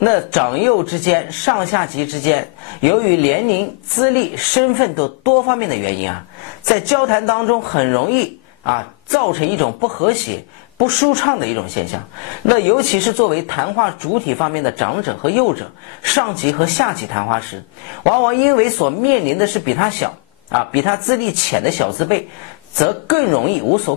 那长幼之间、上下级之间，由于年龄、资历、身份等多方面的原因啊，在交谈当中很容易啊造成一种不和谐、不舒畅的一种现象。那尤其是作为谈话主体方面的长者和幼者，上级和下级谈话时，往往因为所面临的是比他小啊、比他资历浅的小字辈，则更容易无所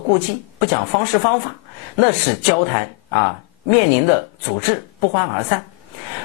顾忌，不讲方式方法，那使交谈啊面临的阻滞不欢而散。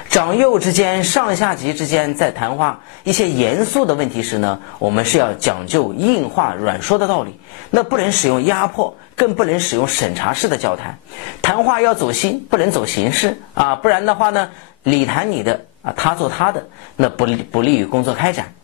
长幼之间、上下级之间在谈话一些严肃的问题时呢，我们是要讲究硬话软说的道理，那不能使用压迫，更不能使用审查式的交谈。谈话要走心，不能走形式啊，不然的话呢，你谈你的啊，他做他的，那不利不利于工作开展。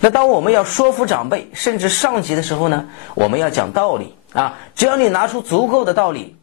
那当我们要说服长辈甚至上级的时候呢，我们要讲道理啊，只要你拿出足够的道理。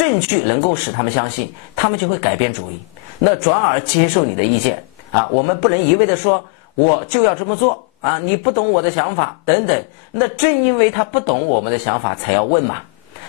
证据能够使他们相信，他们就会改变主意，那转而接受你的意见啊。我们不能一味的说我就要这么做啊，你不懂我的想法等等。那正因为他不懂我们的想法，才要问嘛。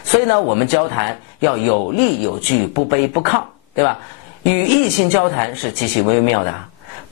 所以呢，我们交谈要有理有据，不卑不亢，对吧？与异性交谈是极其微妙的，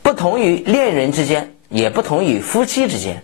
不同于恋人之间，也不同于夫妻之间。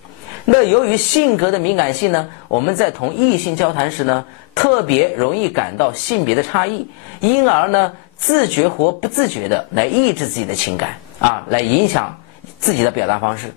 那由于性格的敏感性呢，我们在同异性交谈时呢，特别容易感到性别的差异，因而呢，自觉或不自觉的来抑制自己的情感啊，来影响自己的表达方式。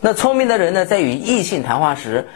那聪明的人呢，在与异性谈话时，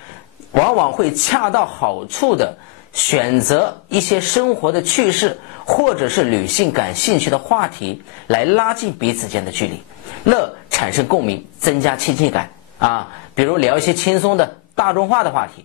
往往会恰到好处的选择一些生活的趣事，或者是女性感兴趣的话题，来拉近彼此间的距离，那产生共鸣，增加亲近感啊。比如聊一些轻松的大众化的话题。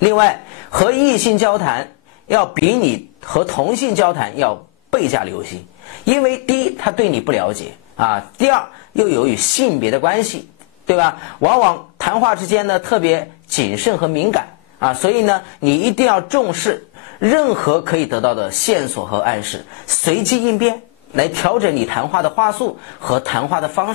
另外，和异性交谈要比你和同性交谈要倍加留心，因为第一他对你不了解啊，第二又由于性别的关系，对吧？往往谈话之间呢特别谨慎和敏感啊，所以呢你一定要重视任何可以得到的线索和暗示，随机应变来调整你谈话的话术和谈话的方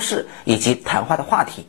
式以及谈话的话题。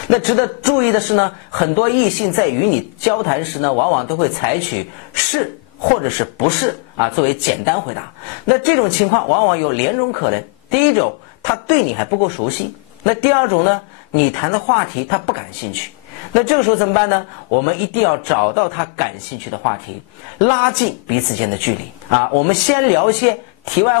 那值得注意的是呢，很多异性在与你交谈时呢，往往都会采取是或者是不是啊作为简单回答。那这种情况往往有两种可能：第一种，他对你还不够熟悉；那第二种呢，你谈的话题他不感兴趣。那这个时候怎么办呢？我们一定要找到他感兴趣的话题，拉近彼此间的距离啊。我们先聊一些题外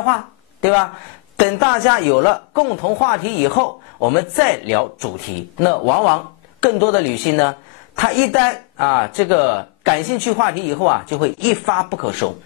话，对吧？等大家有了共同话题以后。我们再聊主题，那往往更多的女性呢，她一旦啊这个感兴趣话题以后啊，就会一发不可收。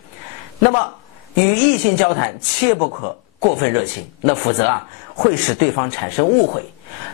那么与异性交谈，切不可过分热情，那否则啊会使对方产生误会，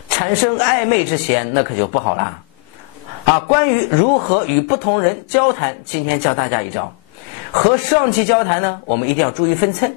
产生暧昧之嫌，那可就不好啦。啊，关于如何与不同人交谈，今天教大家一招。和上级交谈呢，我们一定要注意分寸，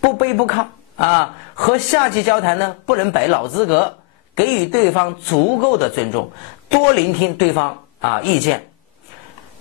不卑不亢。啊，和下级交谈呢，不能摆老资格，给予对方足够的尊重，多聆听对方啊意见。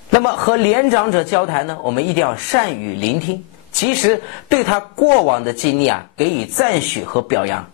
那么和年长者交谈呢，我们一定要善于聆听，及时对他过往的经历啊给予赞许和表扬。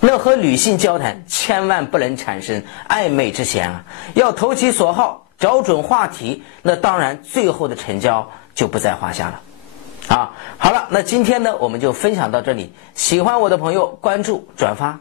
那和女性交谈，千万不能产生暧昧之嫌啊，要投其所好，找准话题，那当然最后的成交就不在话下了。啊，好了，那今天呢，我们就分享到这里。喜欢我的朋友，关注转发。